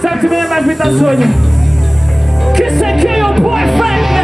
Sabe que mais muita sonho. Que sequinho, quer o.